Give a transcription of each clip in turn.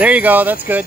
There you go, that's good.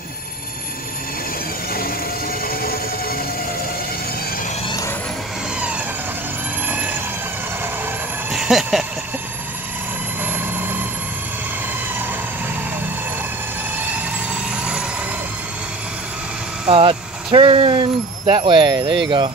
uh, turn that way. There you go.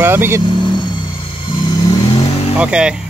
Well, let me get... Okay.